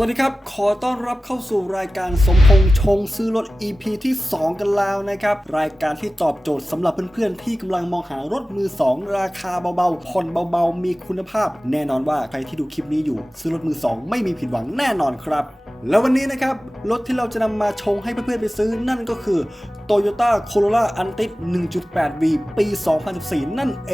วัสดีครับ ขอต้อนรับเข้าสู่รายการสมพงษ์ชงซื้อรถ EP ที่ 2 กันแล้วนะครับ รายการที่ตอบโจทย์สำหรับเพื่อนๆ ที่กำลังมองหารถมือ 2 ราคาเบาๆผ่อนเบาๆ มีคุณภาพ แน่นอนว่าใครที่ดูคลิปนี้อยู่ ซื้อรถมือ 2 ไม่มีผิดหวังแน่นอนครับ แล้ววันนี้นะครับ รถที่เราจะนำมาชงให้เพื่อนๆไปซื้อนั่นก็คือ Toyota Corolla Antis 1.8V ปี 2014 นั่นเอ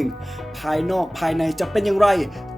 ง ภายนอกภายในจะเป็นอย่างไร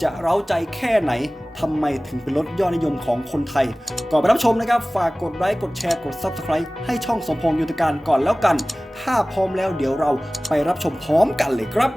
จะเร้าใจแค่ไหนทำไมถึงเป็นรถยอดนิยมของคนไทย ก่อนไปรับชมนะครับ ฝากกดไลค์กดแชร์กด Subscribe ให้ช่องสมพงษ์ยุทธการก่อนแล้วกัน ถ้าพร้อมแล้วเดี๋ยวเราไปรับชมพร้อมกันเลยครับ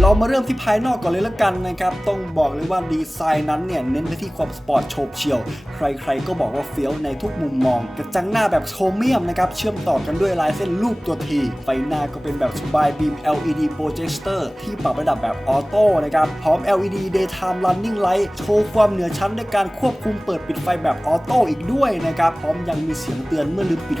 เรามาเริ่มที่ภายนอกก่อนเลยละกันนะครับ ต้องบอกเลยว่าดีไซน์นั้นเนี่ยเน้นไปที่ความสปอร์ตโฉบเฉี่ยว ใครๆก็บอกว่าเฟี้ยวในทุกมุมมอง กระจังหน้าแบบโครเมียมนะครับ เชื่อมต่อกันด้วยลายเส้นรูปตัวทีไฟหน้าก็เป็นแบบ Spy Beam LED Projector ที่ปรับระดับแบบออโต้นะครับ พร้อม LED Daytime Running Light โชว์ความเหนือชั้นในการควบคุมเปิดปิดไฟแบบออโต้อีกด้วยนะครับ พร้อมยังมีเสียงเตือนเมื่อลืมปิด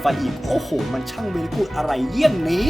ไฟอีก โอ้โห มันช่างเวลกูดอะไรเยี่ยมนี้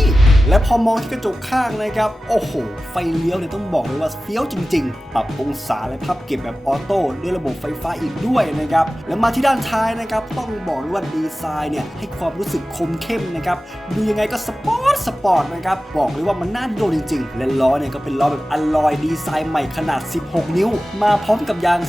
และพอมองที่กระจกข้างนะครับ โอ้โห ไฟเลี้ยวเนี่ยต้องบอกเลยว่าเฟี้ยวจริง ๆ ปรับองศาและพับเก็บแบบออโต้ด้วยระบบไฟฟ้าอีกด้วยนะครับ แล้วมาที่ด้านท้ายนะครับ ต้องบอกเลยว่าดีไซน์เนี่ยให้ความรู้สึกคมเข้มนะครับ ดูยังไงก็สปอร์ตสปอร์ตนะครับ บอกเลยว่ามันน่าโดนจริง ๆ และล้อเนี่ยก็เป็นล้อแบบอลลอยดีไซน์ใหม่ขนาด 16 นิ้ว มาพร้อมกับยาง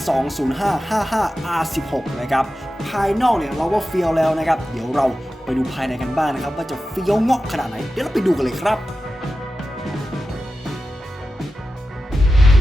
20555 R16 นะครับ ภายนอกเนี่ยเราว่าเฟี้ยวแล้วนะครับ เดี๋ยวเราไปดูภายในกันบ้างนะครับว่าจะเฟี้ยวเงาะขนาดไหน เดี๋ยวเราไปดูกันเลยครับ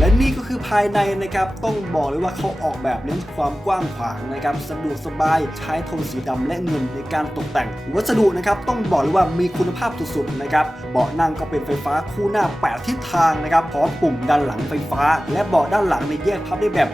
และนี่ก็คือภายในนะครับ ต้องบอกเลยว่าเขาออกแบบเน้นความกว้างขวางนะครับ สะดวกสบายใช้โทนสีดำและเงินในการตกแต่ง วัสดุนะครับต้องบอกเลยว่ามีคุณภาพสุดๆนะครับเบาะนั่งก็เป็นไฟฟ้าคู่หน้า 8 ทิศทางนะครับพร้อมปุ่มด้านหลังไฟฟ้า และเบาะด้านหลังในแยกพับได้แบบ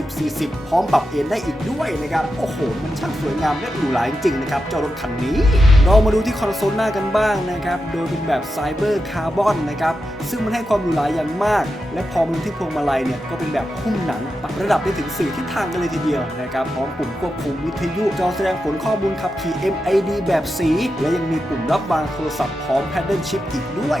60-40 พร้อมปรับเอนได้อีกด้วยนะครับโอ้โห มันช่างสวยงามและหรูหราจริงๆนะครับเจ้ารถคันนี้ เรามาดูที่คอนโซลหน้ากันบ้างนะครับโดยเป็นแบบไซเบอร์คาร์บอนนะครับซึ่งมันให้ความหรูหราอย่างมาก และพอมาดูที่วงมาลัยเนี่ยก็เป็นแบบหุ้มหนังปรับระดับได้ถึง4ทิศทางกันเลยทีเดียวนะครับพร้อมปุ่มควบคุมวิทยุจอแสดงผลข้อมูลขับขี่ MID แบบสี และยังมีปุ่มรับบางโทรศัพท์พร้อม Paddle Shift อีกด้วย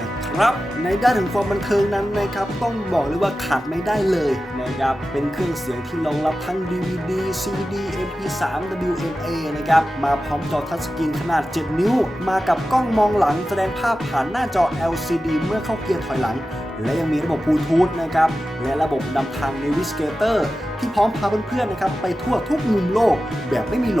นะครับในด้านถึงความบันเทิงนั้นนะครับต้องบอกเลยว่าขาดไม่ได้เลยนะครับเป็นเครื่องเสียงที่รองรับทั้ง DVD CD MP3 WMA นะครับมาพร้อมจอทัชสกรีนขนาด 7 นิ้ว มากับกล้องมองหลังแสดงภาพผ่านหน้าจอ LCD เมื่อเข้าเกียร์ถอยหลัง และยังมีระบบบลูทูธนะครับ และระบบนำทาง Navigator ที่พร้อมพาเพื่อนๆนะครับไปทั่วทุกมุมโลกแบบไม่มีหล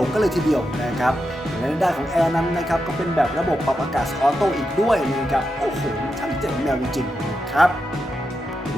งกันเลยทีเดียวนะครับและในด้านของแอร์นั้นนะครับก็เป็นแบบระบบปรับอากาศออโต้อีกด้วยนะครับโอ้โหช่างเจ๋งแนวจริงๆครับ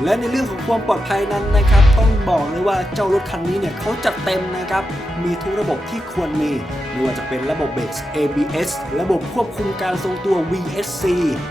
และในเรื่องของความปลอดภัยนั้นนะครับ ต้องบอกเลยว่าเจ้ารถคันนี้เนี่ยเขาจัดเต็มนะครับ มีทุกระบบที่ควรมีไม่ว่าจะเป็นระบบเบรก ABS ระบบควบคุมการทรงตัว VSC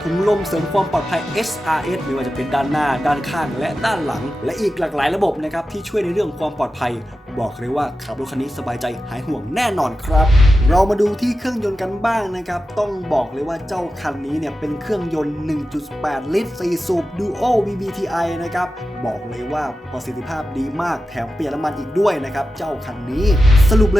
ถุงลมเสริมความปลอดภัย SRS ไม่ว่าจะเป็นด้านหน้า ด้านข้าง และด้านหลัง และอีกหลากหลายระบบนะครับที่ช่วยในเรื่องความปลอดภัย บอกเลยว่าขับรถคันนี้สบายใจหายห่วงแน่นอนครับ เรามาดูที่เครื่องยนต์กันบ้างนะครับ ต้องบอกเลยว่าเจ้าคันนี้เนี่ยเป็นเครื่องยนต์ 1.8 ลิตร4สูบ Duo VVTi นะครับ บอกเลยว่าประสิทธิภาพดีมากแถมเปลี่ยนน้ำมันอีกด้วยนะครับ เจ้าคันนี้ สรุปเล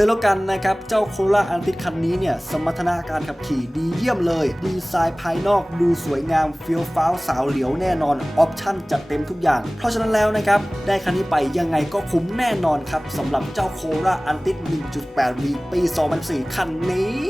ยแล้วกันนะครับ เจ้าโคโรล่าอันติคันนี้เนี่ยสมรรถนะการขับขี่ดีเยี่ยมเลย ดีไซน์ภายนอกดูสวยงามเฟี้ยวฟ้าวสาวเหลียวแน่นอนออปชั่นจัดเต็มทุกอย่าง เพราะฉะนั้นแล้วนะครับได้คันนี้ไปยังไงก็คุ้มแน่นอนครับสำหรับเจ้าโคโรล่าอันติ 1.8V ปี 2004 คันนี้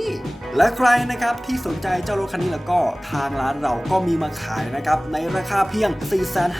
และใครนะครับที่สนใจเจ้ารถคันนี้แล้วก็ทางร้านเราก็มีมาขายนะครับ ในราคาเพียง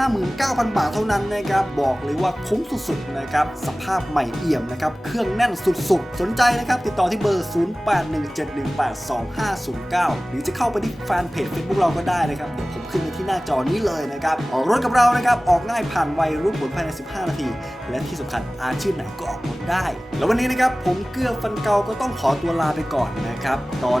459,000 บาทเท่านั้นนะครับ บอกเลยว่าคุ้มสุดๆนะครับสภาพใหม่เอี่ยมนะครับ เครื่องแน่นสุดๆ สนใจนะครับ ติดต่อที่เบอร์ 0817182509 หรือจะเข้าไปที่แฟนเพจ Facebook เราก็ได้นะครับ เดี๋ยวผมขึ้นไว้ที่หน้าจอนี้เลยนะครับ ออกรถกับเรานะครับ ออกง่ายผ่านไวรู้ผลภายใน 15 นาที และที่สำคัญอาชีพไหนก็ออกผลได้ แล้ววันนี้นะครับผมเกื้อฟันเกาก็ต้องขอตัวลาไปก่อนนะครับ ตอน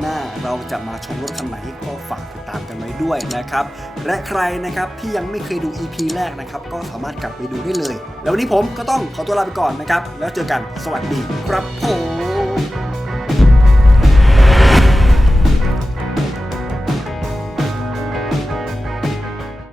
หน้าเราจะมาชมรถคันไหนก็ฝากติดตามกันไว้ด้วยนะครับ และใครนะครับที่ยังไม่เคยดู EP แรกนะครับก็สามารถกลับไปดูได้เลย แล้ววันนี้ผมก็ต้องขอตัวลาไปก่อนนะครับ แล้วเจอกันสวัสดีครับผม